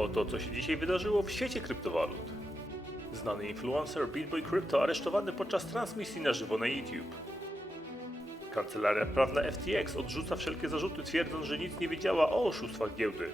Oto co się dzisiaj wydarzyło w świecie kryptowalut. Znany influencer BitBoy Crypto aresztowany podczas transmisji na żywo na YouTube. Kancelaria prawna FTX odrzuca wszelkie zarzuty twierdząc, że nic nie wiedziała o oszustwach giełdy.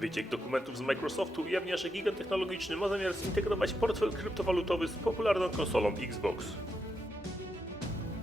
Wyciek dokumentów z Microsoftu ujawnia, że gigant technologiczny ma zamiar zintegrować portfel kryptowalutowy z popularną konsolą Xbox.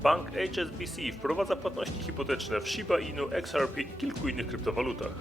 Bank HSBC wprowadza płatności hipoteczne w Shiba Inu, XRP i kilku innych kryptowalutach.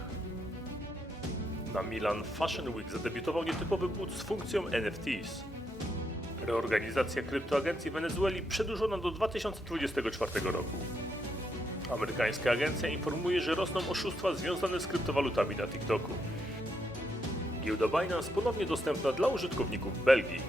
Na Milan Fashion Week zadebiutował nietypowy but z funkcją NFTs. Reorganizacja kryptoagencji Wenezueli przedłużona do 2024 roku. Amerykańska agencja informuje, że rosną oszustwa związane z kryptowalutami na TikToku. Giełda Binance ponownie dostępna dla użytkowników Belgii.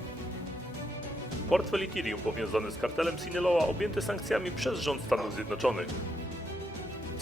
Portfel Ethereum powiązany z kartelem Sinaloa objęty sankcjami przez rząd Stanów Zjednoczonych.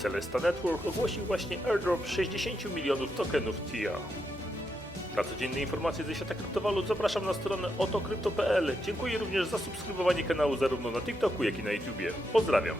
Celesta Network ogłosił właśnie airdrop 60 milionów tokenów TIA. Na codzienne informacje ze świata kryptowalut zapraszam na stronę otokrypto.pl. Dziękuję również za subskrybowanie kanału zarówno na TikToku, jak i na YouTubie. Pozdrawiam.